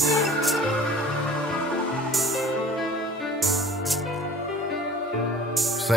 Say,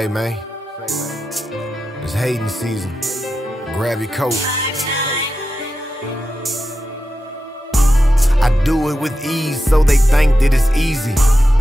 man, it's hating season. Grab your coat. I do it with ease, so they think that it's easy.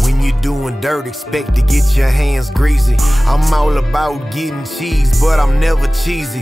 When you're doing dirt, expect to get your hands greasy. I'm all about getting cheese, but I'm never cheesy.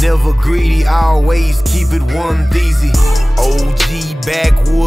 Never greedy, always keep it one easy. OG backwood rap,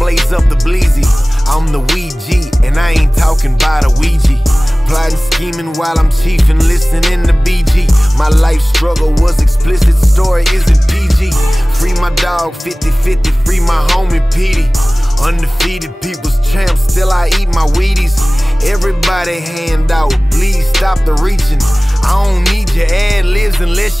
blaze up the bleezy. I'm the Ouija, and I ain't talking about a Ouija. Plotting, scheming while I'm chiefing, listening to BG. My life struggle was explicit, story isn't PG. Free my dog 50 50, free my homie Petey. Undefeated people's champ, still I eat my Wheaties. Everybody hand out, please stop the reaching. I don't need your ad libs unless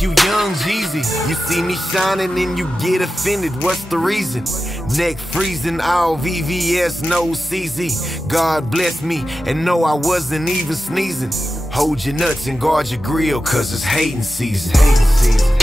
you young Jeezy. You see me shining and you get offended, what's the reason? Neck freezing, all VVS, no CZ. God bless me, and no, I wasn't even sneezing. Hold your nuts and guard your grill, cause it's hating season. Hating season.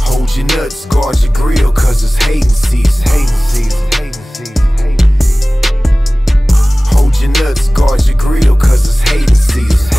Hold your nuts, guard your grill, cause it's hating season. Hating season, hating season, hating season. Hold your nuts, guard your grill, cause it's. Hating season,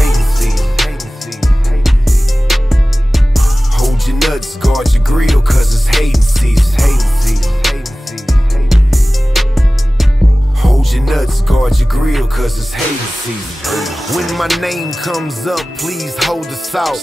cause it's hating season. When my name comes up, please hold the salt.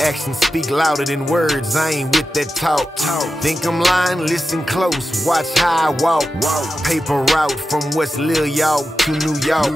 Actions speak louder than words, I ain't with that talk. Think I'm lying? Listen close, watch how I walk. Paper route from West Lil to New York.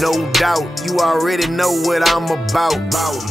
No doubt, you already know what I'm about.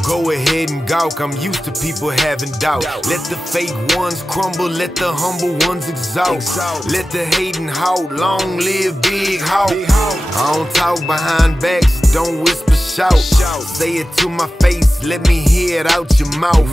Go ahead and gawk, I'm used to people having doubt. Let the fake ones crumble, let the humble ones exalt. Let the hating halt, long live Big Hawk. I don't talk behind backs, don't whisper, shout. Say it to my face, let me hear it out your mouth.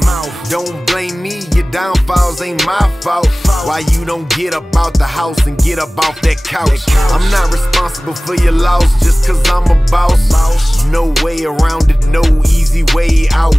Don't blame me, your downfalls ain't my fault. Why you don't get up out the house and get up off that couch? I'm not responsible for your loss just cause I'm a boss. No way around it, no easy way out.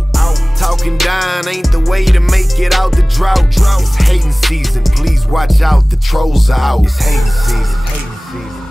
Talking down ain't the way to make it out the drought. It's hating season, please watch out, the trolls are out. It's hating season, hating season,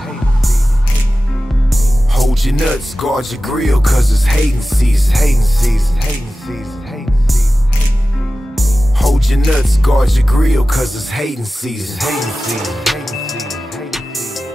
Hold your nuts, guard your grill, cause it's hating season, hating season, hating season, hating season. Hold your nuts, guard your grill, cause it's hating season, hating season, hating season.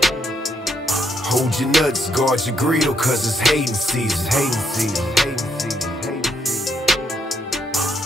Hold your nuts, guard your grill, cause it's hating season, hating season.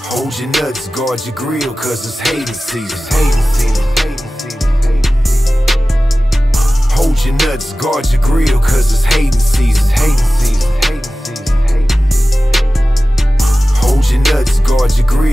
Hold your nuts, guard your grill, cause it's hating season, hating season, hating season. Hold your nuts, guard your grill, cause it's season, hating season. Hold your nuts, guard your grill,